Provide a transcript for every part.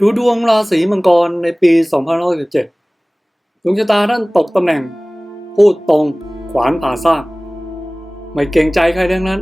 ดูดวงราศีมังกรในปี 2517ดวงชะตาท่านตกตำแหน่ง พูดตรงขวานผ่าซาก ไม่เกรงใจใครทั้งนั้น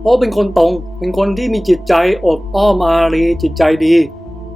เพราะเป็นคนตรง เป็นคนที่มีจิตใจอบอ้อมอารีจิตใจดี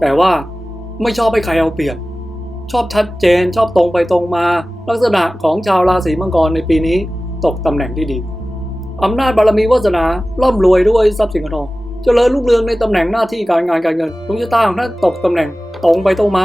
แต่ว่าไม่ชอบให้ใครเอาเปรียบ ชอบชัดเจน ชอบตรงไปตรงมา ลักษณะของชาวราศีมังกรในปีนี้ ตกตำแหน่งที่ดี อำนาจบารมีวาสนาร่ำรวยด้วยทรัพย์สินเงินทอง เจริญรุ่งเรืองในตำแหน่งหน้าที่การงานการเงินดวงชะตาของท่านตกตำแหน่งตรงไปตรงมา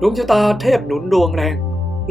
ดวงชะตาเทพหนุนดวงแรง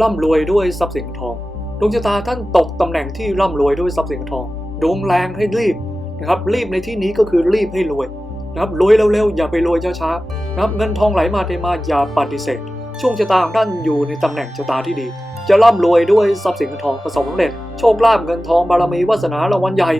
ร่ำรวยด้วยทรัพย์สินทองดวงชะตาท่านตกตำแหน่งที่ร่ำรวยด้วยทรัพย์สินเงินทองดวงแรงให้รีบนะครับ รีบในที่นี้ก็คือรีบให้รวยนะครับรวยเร็วๆอย่าไปรวยช้าๆนะครับเงินทองไหลมาเทมาอย่าปฏิเสธ ช่วงชะตาของท่านอยู่ในตำแหน่งชะตาที่ดี จะร่ำรวยด้วยทรัพย์สินเงินทองประสบความสำเร็จโชคลาภเงินทองบารมีวาสนารางวัลใหญ่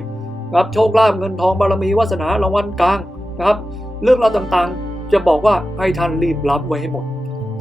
นะครับโชคลาภเงินทองบารมีวาสนารางวัลกลางนะครับ เรื่องราวต่างๆ จะบอกว่าให้ท่านรีบรับไว้ให้หมด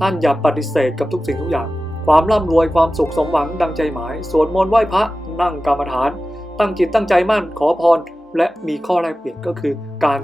ท่านอย่าปฏิเสธกับทุกสิ่งทุกอย่าง ความร่ำรวยความสุขสมหวังดังใจหมายสวดมนต์ไหว้พระนั่งกรรมฐาน ตั้งจิตตั้งใจมั่นขอพร และมีข้อแรกเปลี่ยนก็คือการ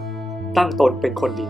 ตั้งตนเป็นคนดี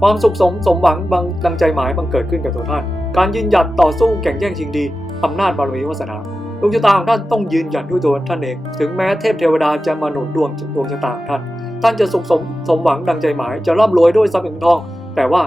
ความสุขสมสมหวังบางดังใจหมายบังเกิดขึ้นกับตัวท่าน การยืนหยัดต่อสู้แข่งแย่งชิงดีอำนาจบารมีวาสนา ดวงชะตาของท่านต้องยืนหยัดด้วยตัวท่านเอง ถึงแม้เทพเทวดาจะมาหนุนดวงดวงชะตาของท่าน ท่านจะสุขสมสมหวังดังใจหมาย จะร่ำรวยด้วยทรัพย์สินทอง แต่ว่า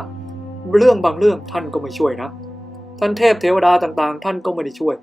เรื่องบางเรื่องท่านก็ไม่ช่วยนะ ท่านเทพเทวดาต่างๆ ท่านก็ไม่ได้ช่วย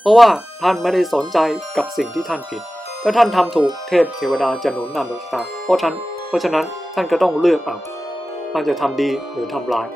เพราะว่าท่านไม่ได้สนใจกับสิ่งที่ท่านผิด ถ้าท่านทำถูกเทพเทวดาจะหนุนนำดวงชะตา เพราะท่านเพราะฉะนั้นท่านก็ต้องเลือกเอาท่านจะทำดีหรือทำร้าย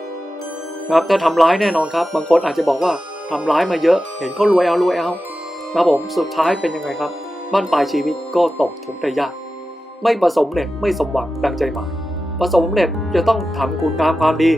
นะครับถ้าทำร้ายแน่นอนครับ บางคนอาจจะบอกว่าทำร้ายมาเยอะ เห็นเขารวยเอารวยเอา นะครับผมสุดท้ายเป็นยังไงครับบ้านปลายชีวิตก็ตกทุกข์ได้ยาก ไม่ประสบเร็จไม่สมหวังดังใจหมายประสบเร็จจะต้องทำคุณงามความดี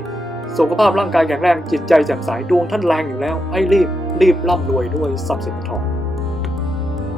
สุขภาพร่างกายแข็งแรงจิตใจแจ่มใสดวงท่านแรงอยู่แล้วให้รีบรีบร่ำรวยด้วยทรัพย์สินทอง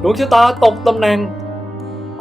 ดวงชะตาตกตำแหน่ง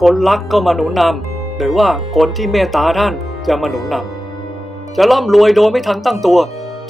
คนรักก็มาหนุนนำหรือว่าคนที่เมตตาท่านจะมาหนุนนำจะร่ำรวยโดยไม่ทันตั้งตัว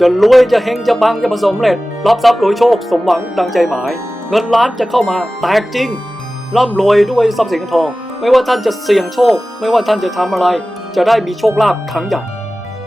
จะรวยจะเฮงจะบังจะประสบเร็จ รับทรัพย์รวยโชคสมหวังดังใจหมาย เงินล้านจะเข้ามาแตกจริง ร่ำรวยด้วยทรัพย์สินทอง ไม่ว่าท่านจะเสี่ยงโชค ไม่ว่าท่านจะทำอะไร จะได้มีโชคลาภครั้งใหญ่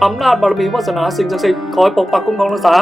อำนาจบารมีวาสนาสิ่งศักดิ์สิทธิ์คอยปกปักคุ้มครองรักษา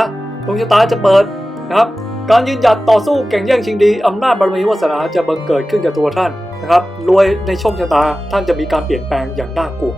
ดวงชะตาจะเปิดนะครับการยืนหยัดต่อสู้แข่งแย่งชิงดีอำนาจบารมีวาสนาจะบังเกิดขึ้นกับตัวท่านนะครับรวยในโชคชะตาท่านจะมีการเปลี่ยนแปลงอย่างน่ากลัว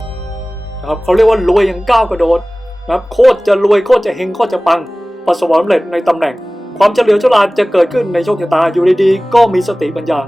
นะครับเขาเรียกว่ารวยอย่างก้าวกระโดดนะครับโคตรจะรวยโคตรจะเฮงโคตรจะปังประสบความสำเร็จในตำแหน่ง ความเฉลียวฉลาดจะเกิดขึ้นในโชคชะตาอยู่ดีๆก็มีสติปัญญา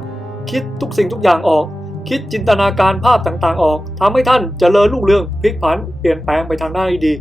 คิดทุกสิ่งทุกอย่างออก คิดจินตนาการภาพต่างๆออกทำให้ท่านเจริญรุ่งเรืองพลิกผันเปลี่ยนแปลงไปทางด้าดี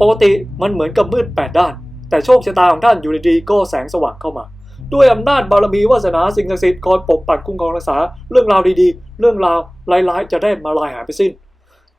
ปกติมันเหมือนกับมืดแปดด้าน แต่โชคชะตาของท่านอยู่ดีๆก็แสงสว่างเข้ามา ด้วยอำนาจบารมีวาสนาสิ่งศักดิ์สิทธิ์คอยปกปักคุ้มครองรักษาเรื่องราวดีๆ เรื่องราวร้ายๆจะได้มาลายหายไปสิ้น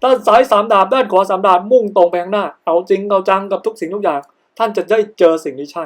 ด้านซ้ายสามดาบด้านขวาสามดาบมุ่งตรงไปข้างหน้า เอาจริงเอาจังกับทุกสิ่งทุกอย่าง ท่านจะได้เจอสิ่งที่ใช่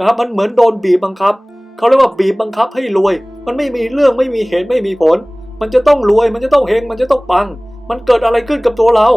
นะครับมันเหมือนโดนบีบบังคับเขาเรียกว่าบีบบังคับให้รวย มันไม่มีเรื่องไม่มีเหตุไม่มีผล มันจะต้องรวย มันจะต้องเฮงมันจะต้องปัง มันเกิดอะไรขึ้นกับตัวเรา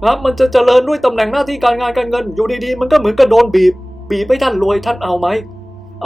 นะครับมันจะเจริญด้วยตำแหน่งหน้าที่การงานการเงินอยู่ดีๆ มันก็เหมือนกับโดนบีบ บีบให้ท่านรวยท่านเอาไหม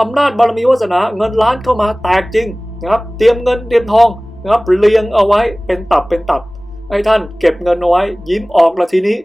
อำนาจบารมีวาสนาเงินล้านเข้ามาแตกจริงนะครับเตรียมเงินเตรียมทองนะครับเรียงเอาไว้เป็นตับเป็นตับให้ท่านเก็บเงินเอาไว้ยิ้มออกละทีนี้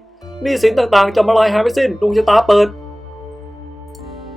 หนี่สินต่างๆจะมาลายหายไปสิ้นดวงชะตาเปิด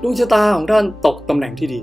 ดวงชะตาของท่านตกตำแหน่งที่ดี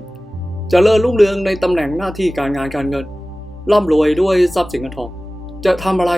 จะเจริญรุ่งเรืองในตำแหน่งหน้าที่การงานการเงิน ร่ำรวยด้วยทรัพย์สินเงินทอง จะทำอะไร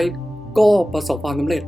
ก็ประสบความสำเร็จ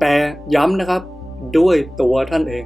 แต่ย้ำนะครับด้วยตัวท่านเอง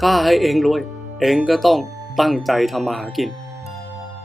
ข้าให้เองรวย เองก็ต้องตั้งใจทำมาหากิน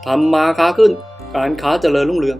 ทำมาค้าขึ้น การค้าเจริญรุ่งเรือง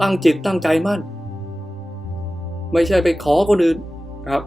ตั้งจิตตั้งใจมั่น ไม่ใช่ไปขอคนอื่นนะครับ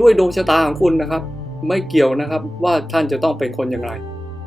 ด้วยดวงชะตาของคุณนะครับ ไม่เกี่ยวนะครับว่าท่านจะต้องเป็นคนอย่างไร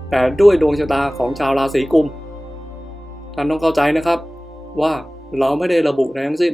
แต่ด้วยดวงชะตาของชาวราศีกุม ท่านต้องเข้าใจนะครับว่าเราไม่ได้ระบุในทั้งสิ้น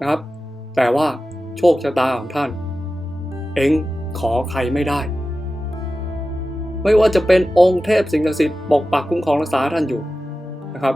นะครับ แต่ว่าโชคชะตาของท่าน เองขอใครไม่ได้ ไม่ว่าจะเป็นองค์เทพสิ่งศักดิ์สิทธิ์ปกปักคุ้มครองรักษาท่านอยู่นะครับ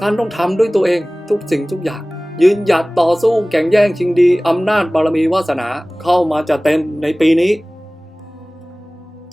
ท่านต้องทำด้วยตัวเองทุกสิ่งทุกอย่าง ยืนหยัดต่อสู้แข่งแย่งชิงดีอำนาจบารมีวาสนาเข้ามาจะเต็มในปีนี้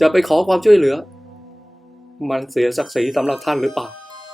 จะไปขอความช่วยเหลือ มันเสียศักดิ์ศรีสำหรับท่านหรือเปล่า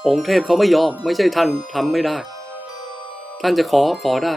องค์เทพเขาไม่ยอม ไม่ใช่ท่านทำไม่ได้ ท่านจะขอขอได้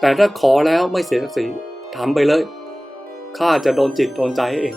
แต่ถ้าขอแล้วไม่เสียศักดิ์ศรีทำไปเลย ข้าจะโดนจิตโดนใจให้เอง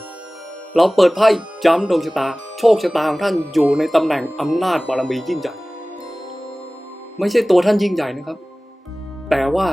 เราเปิดไพ่ย้ำดวงชะตา โชคชะตาของท่านอยู่ในตำแหน่งอำนาจบารมียิ่งใหญ่ ไม่ใช่ตัวท่านยิ่งใหญ่นะครับ แต่ว่า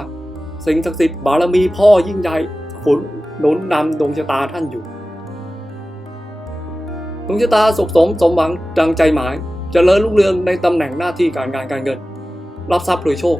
สิ่งศักดิ์สิทธิ์บารมีพ่อยิ่งใหญ่หนุนหนุนนำดวงชะตาท่านอยู่ ดวงชะตาสุขสมสมหวังดังใจหมายจเจริญรุ่งเรืองในตำแหน่งหน้าที่การงานการเงิน รับทรัพย์โดยโชค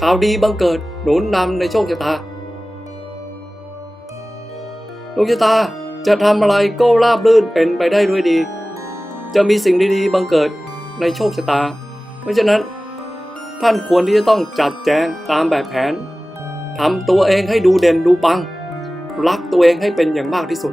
ข่าวดีบังเกิดหนุนนำในโชคชะตาดวงชะตาจะทำอะไรก็ราบรื่นเป็นไปได้ด้วยดี จะมีสิ่งดีๆบังเกิดในโชคชะตา เพราะฉะนั้น ท่านควรที่จะต้องจัดแจงตามแบบแผนทำตัวเองให้ดูเด่นดูปัง รักตัวเองให้เป็นอย่างมากที่สุด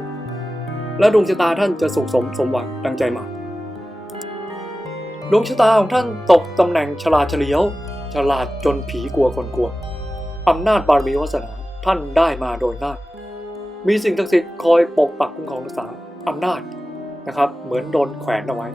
และดวงชะตาท่านจะสุขสมสมหวังดังใจหมายดวงชะตาของท่านตกตำแหน่งฉลาดเฉลียว ฉลาดจนผีกลัวคนกลัวอำนาจบารมีวาสนาท่านได้มาโดยง่ายมีสิ่งศักดิ์สิทธิ์คอยปกปักคุ้มครองรักษาอำนาจนะครับ เหมือนโดนแขวนเอาไว้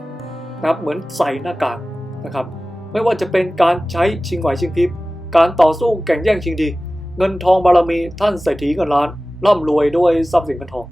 นะครับ เหมือนใส่หน้ากากนะครับ ไม่ว่าจะเป็นการใช้ชิงไหวชิงพริบการต่อสู้แข่งแย่งชิงดี เงินทองบารมีท่านเศรษฐีเงินล้านร่ำรวยด้วยทรัพย์สินเงินทอง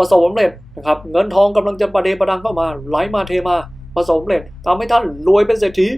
ประสบความสำเร็จนะครับเงินทองกำลังจะประเดประดังเข้ามา ไหลมาเทมาประสบความสำเร็จทำให้ท่านรวยเป็นเศรษฐี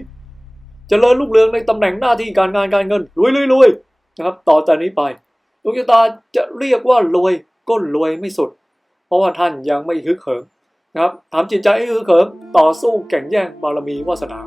เจริญรุ่งเรืองในตำแหน่งหน้าที่การงานการเงินรวยรวยรวยนะครับต่อจากนี้ไปดวงชะตาจะเรียกว่ารวยก็รวยไม่สุด เพราะว่าท่านยังไม่ฮึกเหิมนะครับทำจิตใจให้ฮึกเหิมต่อสู้แข่งแย่งบารมีวาสนา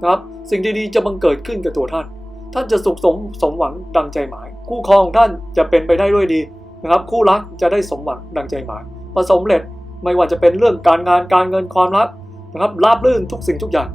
นะครับสิ่งดีๆจะบังเกิดขึ้นกับตัวท่าน ท่านจะสุขสมสมหวังดังใจหมาย คู่ครองท่านจะเป็นไปได้ด้วยดี นะครับคู่รักจะได้สมหวังดังใจหมายประสบความสำเร็จไม่ว่าจะเป็นเรื่องการงานการเงินความรักนะครับราบรื่นทุกสิ่งทุกอย่าง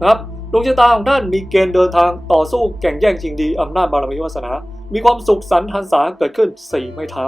นะครับดวงชะตาของท่านมีเกณฑ์เดินทางต่อสู้แข่งแย่งชิงดีอำนาจบารมีวาสนา มีความสุขสันต์หันษาเกิดขึ้นสี่ไม้เท้า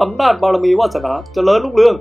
อำนาจบารมีวาสนาจเจริญรุ่งเรือง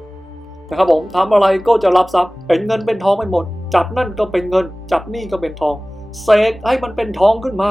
นะครับผมทำอะไรก็จะรับทรัพย์เป็นเงินเป็นทองไปหมด จับนั่นก็เป็นเงิน จับนี่ก็เป็นทองเสกให้มันเป็นทองขึ้นมา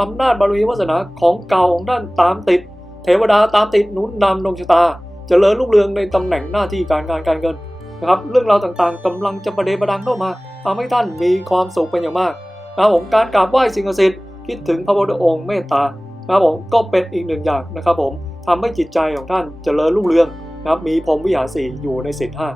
อำนาจบารมีวาสนาของเก่าของท่านตามติด ทวดาตามติดหนุนนำดวงชะตาเจริญรุ่งเรืองในตำแหน่งหน้าที่การงานการเงินนะครับเรื่องราวต่างๆกำลังจะประเดประดังเข้ามาทำให้ท่านมีความสุขเป็นอย่างมากนะครับผมการกราบไหว้สิ่งศักดิ์สิทธิ์คิดถึงพระพุทธองค์เมตตานะครับผมก็เป็นอีกหนึ่งอย่างนะครับผมทำให้จิตใจของท่านเจริญรุ่งเรืองนะครับมีพรหมวิหารสีอยู่ในศีลห้า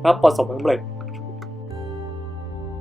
นะครับประสบความสำเร็จ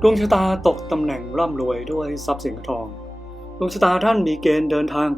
ดวงชะตาตกตำแหน่งร่ำรวยด้วยทรัพย์สินเงินทองดวงชะตาท่านมีเกณฑ์เดินทาง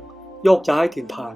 โยกย้ายถิ่นฐาน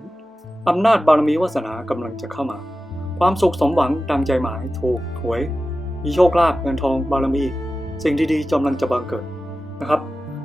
อำนาจบารมีวาสนากำลังจะเข้ามา ความสุขสมหวังดังใจหมายถูกหวย มีโชคลาภเงินทองบารมี สิ่งดีๆกำลังจะบังเกิดนะครับ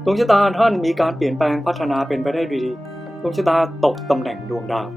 ดวงชะตาท่านมีการเปลี่ยนแปลงพัฒนาเป็นไปได้ดีดวงชะตาตกตำแหน่งดวงดาว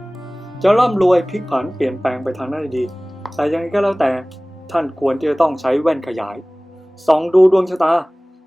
จะร่ำรวยพลิกผันเปลี่ยนแปลงไปทางหน้าดี แต่ยังไงก็แล้วแต่ท่านควรที่จะต้องใช้แว่นขยายส่องดูดวงชะตา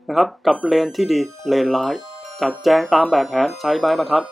นะครับ กับเลนที่ดีเลนร้าย จัดแจงตามแบบแผนใช้ไม้บรรทัด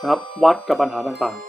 นะครับ วัดกับปัญหาต่างๆ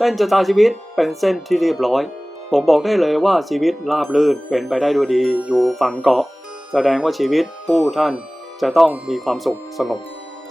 เส้นชะตาชีวิตเป็นเส้นที่เรียบร้อย ผมบอกได้เลยว่าชีวิตราบรื่นเป็นไปได้ด้วยดีอยู่ฝั่งเกาะ แสดงว่าชีวิตผู้ท่านจะต้องมีความสุขสงบ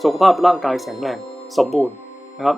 สุขภาพร่างกายแข็งแรงสมบูรณ์นะครับ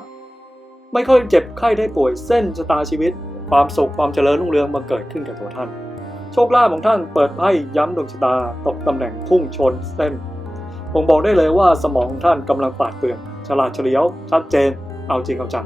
ไม่ค่อยเจ็บไข้ได้ป่วยเส้นชะตาชีวิต ความสุขความเจริญรุ่งเรืองมาเกิดขึ้นกับตัวท่าน โชคลาภของท่านเปิดไพ่ย้ำดวงชะตาตกตำแหน่งพุ่งชนเส้น ผมบอกได้เลยว่าสมองท่านกำลังปาดเปรื่องฉลาดเฉลียว ชัดเจน เอาจริงเอาจัง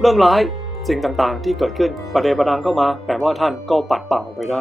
เรื่องร้าย สิ่งต่างๆ ที่เกิดขึ้นประเดประดังเข้ามา แต่ว่าท่านก็ปัดเป่าไปได้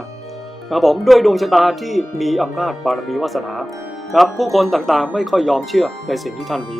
นะครับผมด้วยดวงชะตาที่มีอำนาจบารมีวาสนาครับผู้คนต่างๆไม่ค่อยยอมเชื่อในสิ่งที่ท่านมี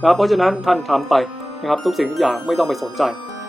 นะครับเพราะฉะนั้นท่านทำไปนะครับทุกสิ่งทุกอย่างไม่ต้องไปสนใจ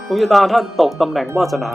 ดวงชะตาท่านตกตำแหน่งวาสนา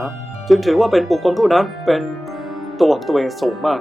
จึงถือว่าเป็นบุคคลผู้นั้นเป็นตัวของตัวเองสูงมาก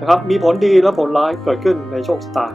นะครับมีผลดีและผลร้ายเกิดขึ้นในโชคชะตา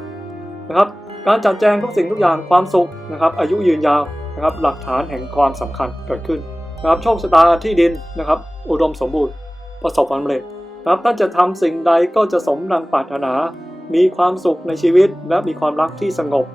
นะครับการจัดแจงทุกสิ่งทุกอย่างความสุขนะครับอายุยืนยาวนะครับหลักฐานแห่งความสำคัญเกิดขึ้น นะครับโชคชะตาที่ดินนะครับ อุดมสมบูรณ์ประสบความสำเร็จนะครับท่านจะทำสิ่งใดก็จะสมดังปรารถนา มีความสุขในชีวิตและมีความรักที่สงบ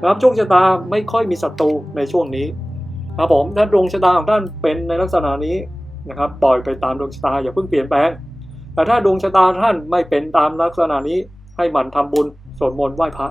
นะครับโชคชะตาไม่ค่อยมีศัตรูในช่วงนี้นะครับผมถ้าดวงชะตาของท่านเป็นในลักษณะนี้นะครับปล่อยไปตามดวงชะตาอย่าเพิ่งเปลี่ยนแปลง แต่ถ้าดวงชะตาท่านไม่เป็นตามลักษณะนี้ให้หมั่นทำบุญสวดมนต์ไหว้พระ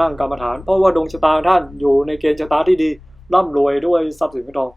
นั่งกรรมฐาน เพราะว่าดวงชะตาท่านอยู่ในเกณฑ์ชะตาที่ดีร่ำรวยด้วยทรัพย์สินเงินทอง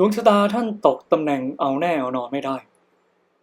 ดวงชะตาท่านตกตำแหน่งเอาแน่เอานอนไม่ได้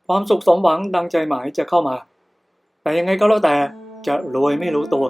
ความสุขสมหวังดังใจหมายจะเข้ามา แต่ยังไงก็แล้วแต่จะรวยไม่รู้ตัว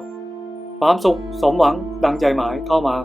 ความสุขสมหวังดังใจหมายเข้ามา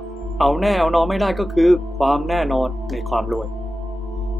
เอาแน่เอานอนไม่ได้ก็คือ ความแน่นอนในความรวย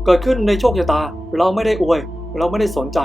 เกิดขึ้นในโชคชะตาเราไม่ได้อวย เราไม่ได้สนใจ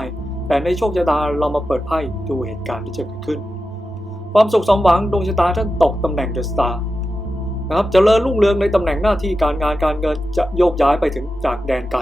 แต่ในโชคชะตาเรามาเปิดไพ่ดูเหตุการณ์ที่จะเกิดขึ้น ความสุขสมหวังดวงชะตาท่านตกตำแหน่งเดอะสตาร์ นะครับเจริญรุ่งเรืองในตำแหน่งหน้าที่การงานการเงินจะโยกย้ายไปถึงจากแดนไกล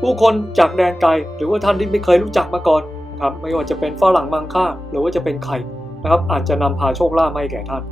ผู้คนจากแดนไกลหรือว่าท่านที่ไม่เคยรู้จักมาก่อนนะครับไม่ว่าจะเป็นฝรั่งมังค่าหรือว่าจะเป็นใครนะครับอาจจะนำพาโชคลาภมาให้แก่ท่าน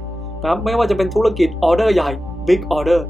นะครับไม่ว่าจะเป็นธุรกิจออเดอร์ใหญ่บิ๊กออเดอร์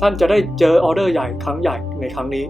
ท่านจะได้เจอออเดอร์ใหญ่ครั้งใหญ่ในครั้งนี้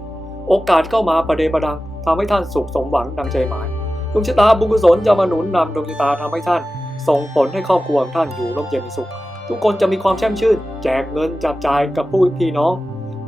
โอกาสเข้ามาประเดประดังทำให้ท่านสุขสมหวังดังใจหมายดวงชะตาบุญกุศลจะมาหนุนนำดวงชะตาทำให้ท่าน ส่งผลให้ครอบครัวของท่านอยู่ร่มเย็นเป็นสุข ทุกคนจะมีความแช่มชื่น แจกเงินจับจ่ายกับผู้พี่น้อง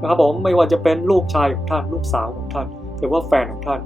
นะครับผมไม่ว่าจะเป็นลูกชายของท่านลูกสาวของท่านหรือว่าแฟนของท่าน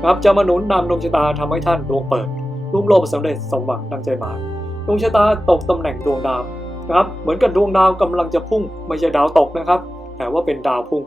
นะครับจะมาหนุนนำดวงชะตาทำให้ท่านดวงเปิดรุ่งโรจน์สำเร็จสมหวังดังใจหมายดวงชะตาตกตำแหน่งดวงดาวนะครับเหมือนกับดวงดาวกำลังจะพุ่งไม่ใช่ดาวตกนะครับ แต่ว่าเป็นดาวพุ่ง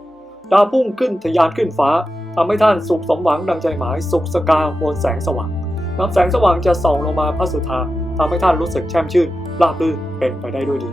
ดาวพุ่งขึ้นทะยานขึ้นฟ้าทำให้ท่านสุขสมหวังดังใจหมาย สุขสกาวบนแสงสว่างน้ำแสงสว่างจะส่องลงมาพระสุธา ทำให้ท่านรู้สึกแช่มชื่นราบรื่นเป็นไปได้ด้วยดี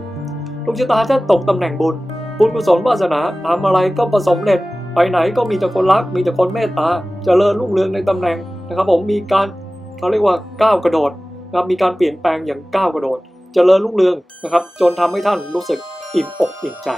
ดวงชะตาท่านตกตำแหน่งบุญ บุญกุศลวาสนาทำอะไรก็ประสบเร็จไปไหนก็มีแต่คนรัก มีแต่คนเมตตาเจริญรุ่งเรืองในตำแหน่งนะครับผมมีการเขาเรียกว่าก้าวกระโดดนะครับมีการเปลี่ยนแปลงอย่างก้าวกระโดดเจริญรุ่งเรืองนะครับ จนทำให้ท่านรู้สึกอิ่มอกอิ่มใจ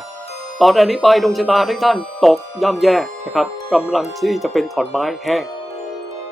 ต่อแต่นี้ไปดวงชะตาที่ท่านตกย่ำแย่นะครับกำลังที่จะเป็นถอนไม้แห้ง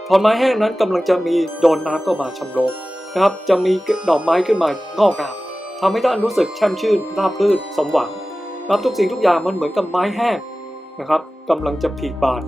ถอนไม้แห้งนั้นกำลังจะมีโดนน้ำเข้ามาชำโรม นะครับจะมีดอกไม้ขึ้นมางอกงามทำให้ท่านรู้สึกแช่มชื่นราบรื่นสมหวังนะครับทุกสิ่งทุกอย่างมันเหมือนกับไม้แห้งนะครับกำลังจะผีบาน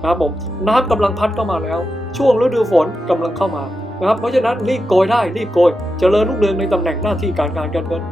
นะครับผมน้ำกำลังพัดเข้ามาแล้ว ช่วงฤดูฝนกำลังเข้ามานะครับเพราะฉะนั้นรีบโกยได้รีบโกยเจริญรุ่งเรืองในตำแหน่งหน้าที่การงานการเงิน